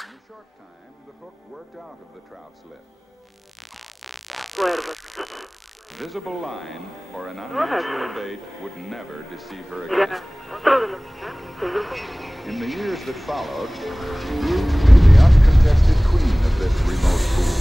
In a short time, the hook worked out of the trout's lip. Visible line or an unnatural bait would never deceive her again. In the years that followed, she grew to be the uncontested queen of this remote pool,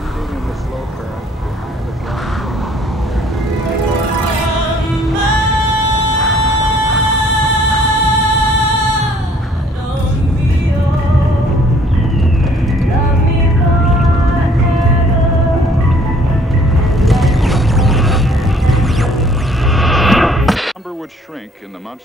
feeding in the slow current behind the flying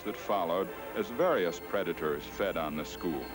that followed as various predators fed on the school.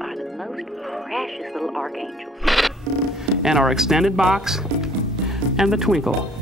are the most precious little archangels. and our extended box, and the twinkle.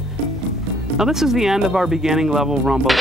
Now this is the end of our beginning level rumble.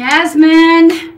Jasmine!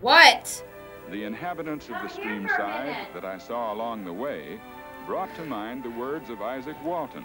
What? The inhabitants of the stream side that I saw along the way brought to mind the words of Izaak Walton.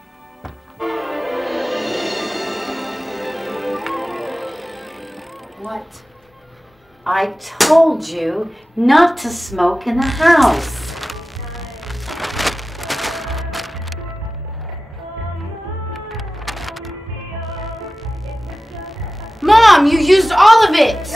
What? I told you not to smoke in the house.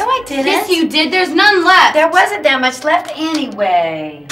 I didn't. Yes, you did. There's none left. There wasn't that much left anyway.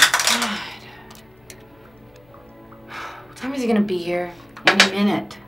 What time is he gonna be here? Any minute.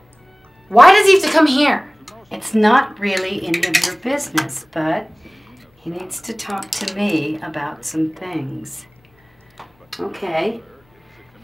Why does he have to come here? It's not really any of your business, but he needs to talk to me about some things. Okay.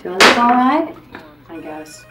Doing this all right? I guess.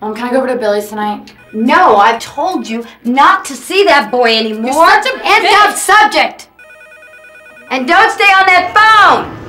Mom, can I go over to Billy's tonight? No, I've told you not to see that boy anymore. You're such a End bitch. of subject. And don't stay on that phone.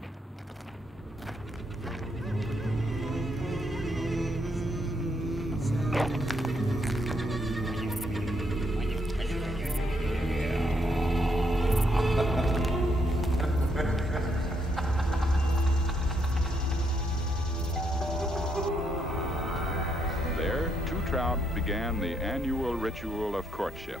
Began the annual ritual of courtship.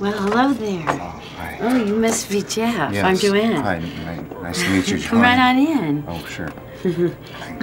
Well, hello there. Hi. Oh, you must be Jeff. I'm Joanne. Hi, ni- nice to meet you, Joanne. Come right on in. Oh, sure.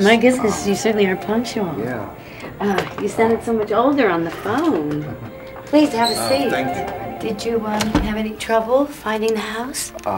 My goodness, you certainly are punctual. Yeah. Uh, you sounded so much older on the phone. Please have a seat. thank you. Did you um, have any trouble finding the house? Uh,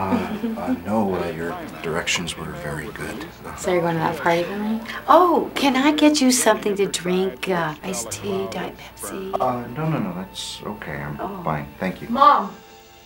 uh, no, uh, your directions were very good. So you're going to that party tonight? Oh, can I get you something to drink? Uh, iced tea, Diet Pepsi? Uh, no, no, no, that's okay. I'm Oh. fine. Thank you. Mom,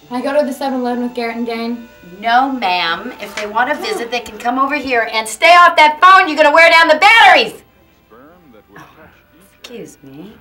can I go to the 7-Eleven with Garrett and Dane? No, ma'am. If they want to visit, they can come over here and stay off that phone. You're going to wear down the batteries. Sperm that would touch each Excuse me.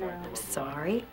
No, I'm sorry.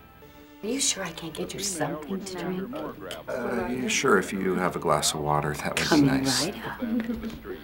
Are you sure I can't get you something to drink? more gravel Uh, yeah, sure, if you have a glass of water, that would be Coming nice. right up. into the stream.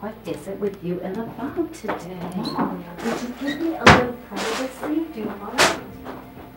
What is it with you and the phone today? Would you give me a little privacy? Do you want to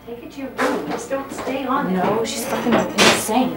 take it to your room? Just don't stay on. No, she's fucking insane.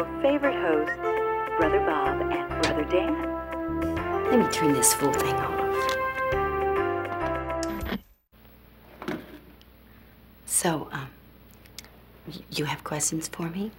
Your favorite hosts, Brother Bob and Brother Dan. Let me turn this fool thing off. So, um, you have questions for me?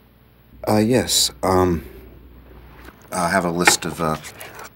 Uh, yes. Um, I have a list of uh,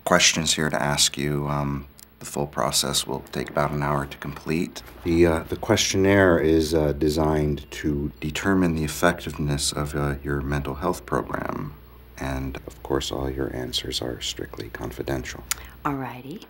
questions here to ask you. Um, the full process will take about an hour to complete. The uh, the questionnaire is uh, designed to determine the effectiveness of uh, your mental health program. and of course, all your answers are strictly confidential. Alrighty.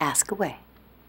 Ask away.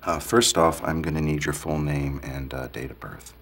Uh, first off, I'm going to need your full name and uh, date of birth.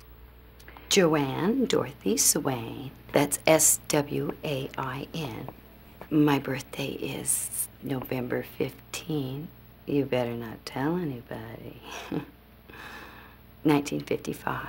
Joanne Dorothy Swain. That's S W A I N. My birthday is November 15. You better not tell anybody. 1955.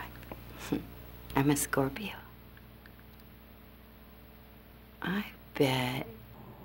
I'm a Scorpio. I bet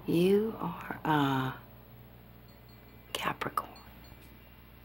you are a Capricorn.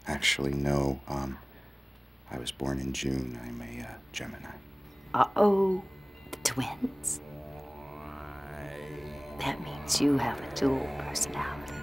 Actually, no. Um, I was born in June. I'm a uh, Gemini. Uh oh, the twins. That means you have a dual personality.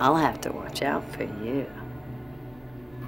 I'll have to watch out for you.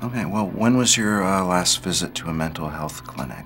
Okay, well, when was your uh, last visit to a mental health clinic?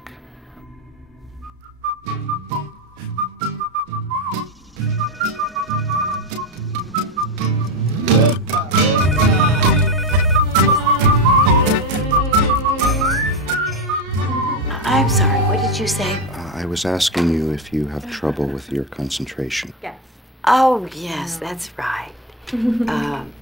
I'm sorry, what did you say? Uh, I was asking you if you have trouble with your concentration. Yes. Oh, yes, that's right. Um,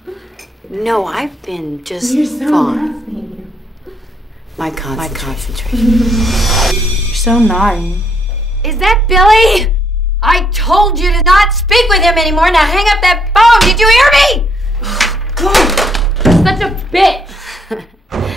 no, I've been just fine. My, con- my concentration. You're so naughty. Is that Billy? I told you to not speak with him anymore. Now hang up that phone. Did you hear me? Such a bitch.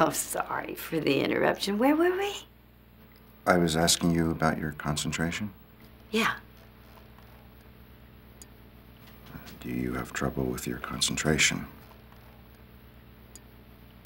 Oh, sorry for the interruption. Where were we? I was asking you about your concentration. Yeah. Do you have trouble with your concentration?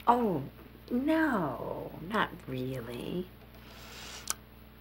Oh, no, not really.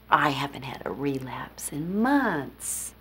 I haven't had a relapse in months.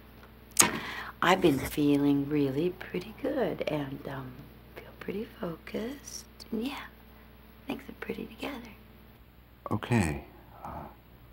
I've been feeling really pretty good and um, feel pretty focused. And yeah, things are pretty together. Okay, uh,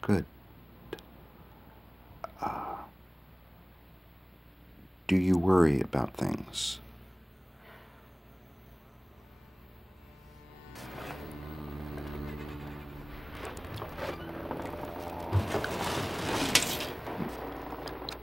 good. Uh, do you worry about things?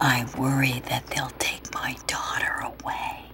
I worry that they'll take my daughter away.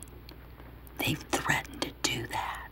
They've threatened to do that.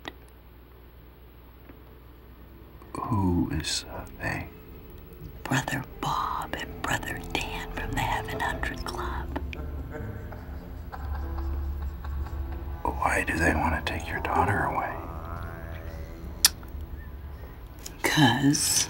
Who is uh, they? Brother Why do they want to take your daughter away? Because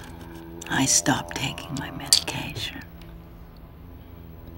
I stopped taking my medication.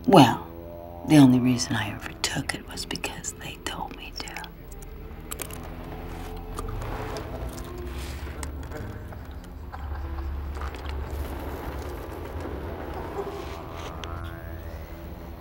Well, the only reason I ever took it was because they told me to.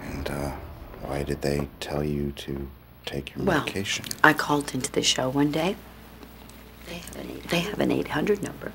And uh, why did they tell you to take your Well, medication? I called into the show one day. They have an 800, they have an 800 number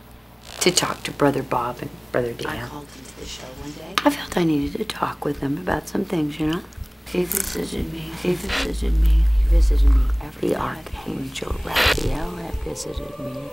to talk to Brother Bob and Brother Dan. I called into the show one day. I felt I needed to talk with them about some things, you know. He visited me. He visited me. He visited me. Every the Archangel Raphael had visited me.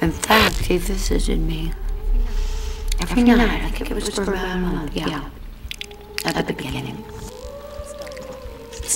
In fact, he visited me every, night. I think it was for about a month. Yeah. At, the beginning.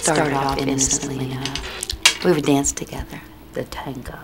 Started off innocently enough. We would dance together, the tango.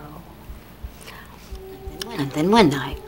And then one night,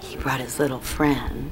he brought his little friend,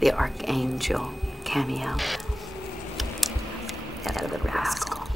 the Archangel Chamuel. That other rascal.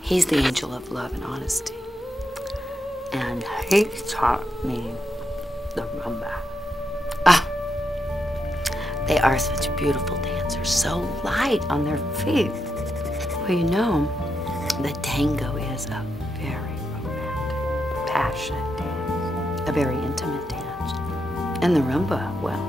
He's the angel of love and honesty. And he taught me the rumba. Ah, they are such beautiful dancers, so light on their feet. Well, you know, the tango is a very romantic, passionate dance, a very intimate dance. And the rumba, well,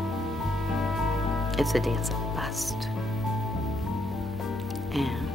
it's a dance of lust. And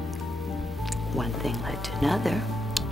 one thing led to another,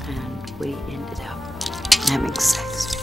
and we ended up having sex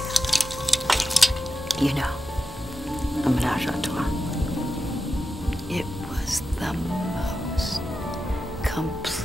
together. You know, a menage a trois. It was the most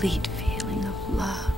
complete feeling of love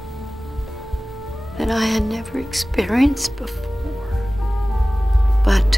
that I had never experienced before. But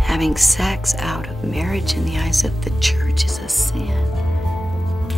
having sex out of marriage in the eyes of the church is a sin.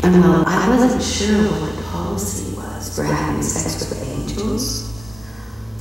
Well, I wasn't sure what the policy was for having sex with angels.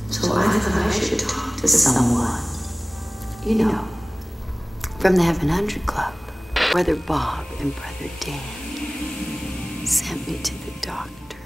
So I thought I should talk to someone. You know, from the Heaven Hundred Club. Brother Bob and Brother Dan sent me to the doctor,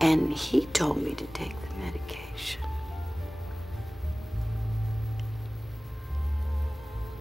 and he told me to take the medication.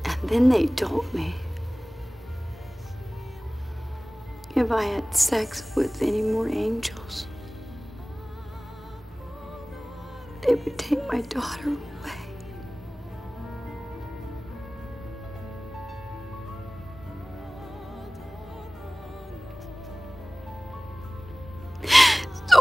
And then they told me if I had sex with any more angels, they would take my daughter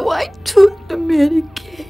So I took the medication.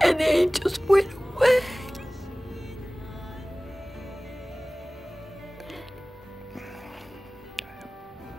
And the angels went away.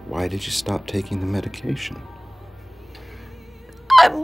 Why did you stop taking the medication? I'm.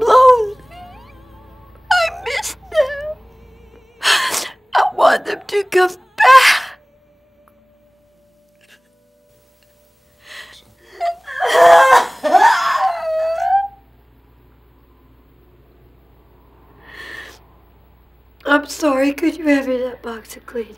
Sorry. Could you have me that box of Kleenex?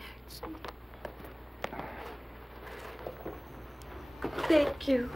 Thank you.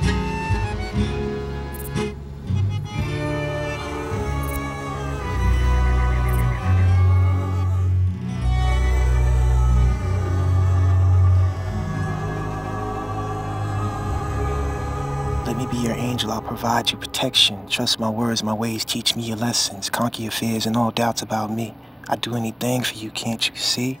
I'll provide you protection. Trust my words, my ways, teach me your lessons. Conquer your fears and all doubts about me. I'd do anything for you, can't you see?